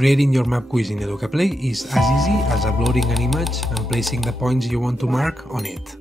Creating your map quiz in EducaPlay is as easy as uploading an image and placing the points you want to mark on it.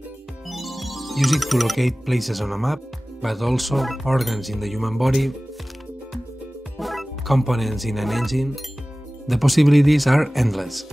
Use it to locate places on a map, but also organs in the human body, components in an engine. The possibilities are endless.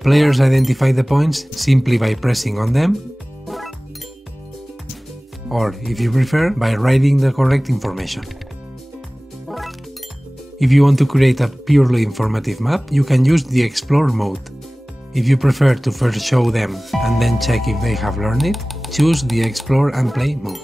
Players identify the points simply by pressing on them, or, if you prefer, by writing the correct information. If you want to create a purely informative map, you can use the Explore mode. If you prefer to first show them and then check if they have learned it, choose the Explore and Play mode.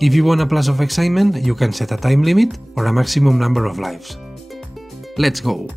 If you want a plus of excitement, you can set a time limit or a maximum number of lives. Let's go!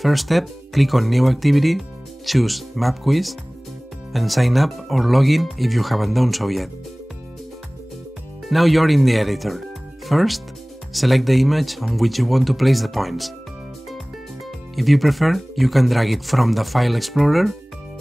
First step, click on New Activity, choose Map Quiz, and sign up or log in if you haven't done so yet. Now you're in the editor. First, select the image on which you want to place the points. If you prefer, you can drag it from the File Explorer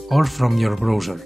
or from your browser.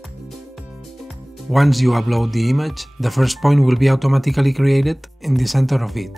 Once you upload the image, the first point will be automatically created in the center of it.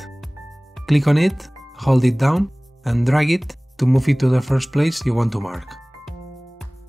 Click on it, hold it down, and drag it to move it to the first place you want to mark.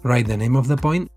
Write the name of the point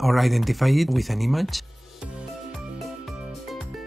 or identify it with an image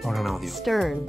or an audio. Stern.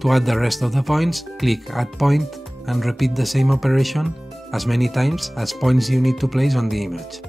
To add the rest of the points, click Add Point and repeat the same operation as many times as points you need to place on the image.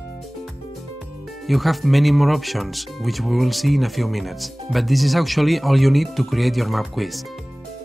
You have many more options, which we will see in a few minutes, but this is actually all you need to create your map quiz.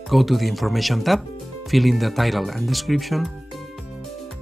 Go to the Information tab, fill in the title and description,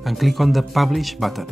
and click on the Publish button.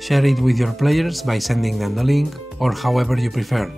Share it with your players by sending them the link or however you prefer.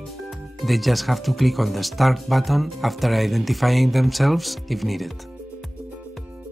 They just have to click on the Start button after identifying themselves if needed.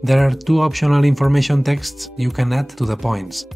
There are two optional information texts you can add to the points.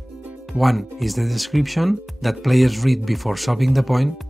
One is the description that players read before solving the point,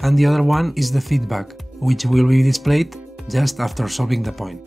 and the other one is the feedback, which will be displayed just after solving the point.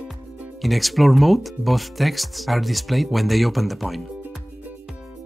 In Explore mode, both texts are displayed when they open the point.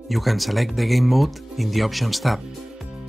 You can select the game mode in the Options tab.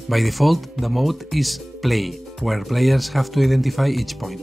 By default, the mode is Play, where players have to identify each point.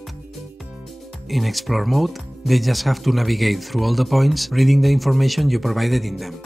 In Explore mode, they just have to navigate through all the points reading the information you provided in them.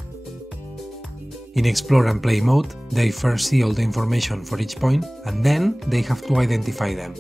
In Explore and Play mode, they first see all the information for each point, and then they have to identify them.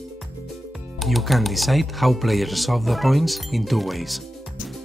You can decide how players solve the points in two ways.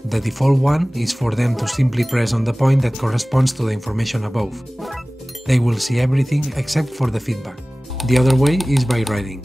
The default one is for them to simply press on the point that corresponds to the information above. They will see everything except for the feedback. The other way is by writing.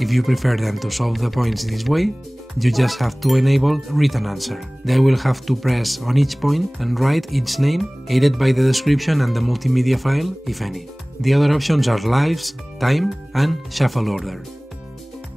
If you prefer them to solve the points this way, you just have to enable written answer. They will have to press on each point and write its name, aided by the description and the multimedia file, if any. The other options are lives, time, and shuffle order.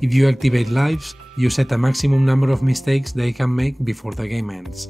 If you activate lives, you set a maximum number of mistakes they can make before the game ends.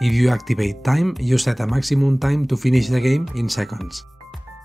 If you activate time, you set a maximum time to finish the game in seconds.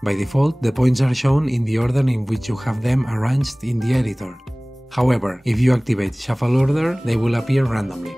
By default, the points are shown in the order in which you have them arranged in the editor. However, if you activate Shuffle Order, they will appear randomly.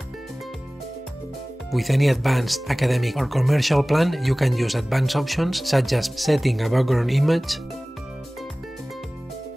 With any advanced academic or commercial plan, you can use advanced options such as setting a background image,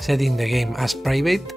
setting the game as private,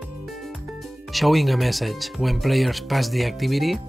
showing a message when players pass the activity,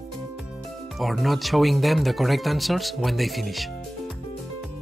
or not showing them the correct answers when they finish.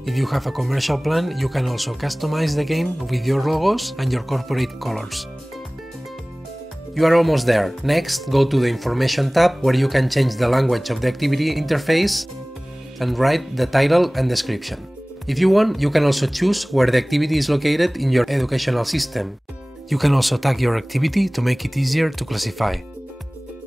If you have a commercial plan, you can also customize the game with your logos and your corporate colors. You are almost there. Next, go to the Information tab where you can change the language of the activity interface and write the title and description. If you want, you can also choose where the activity is located in your educational system. You can also tag your activity to make it easier to classify.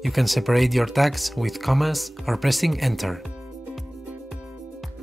You can separate your tags with commas or pressing enter.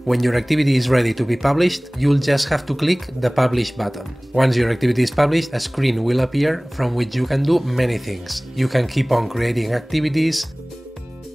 When your activity is ready to be published, you'll just have to click the Publish button. Once your activity is published, a screen will appear from which you can do many things. You can keep on creating activities,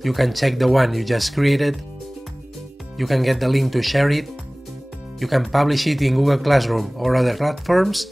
you can check the one you just created, you can get the link to share it, you can publish it in Google Classroom or other platforms,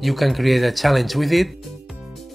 you can create a challenge with it,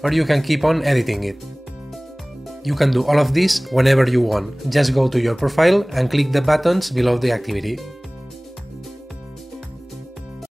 or you can keep on editing it. You can do all of this whenever you want, just go to your profile and click the buttons below the activity.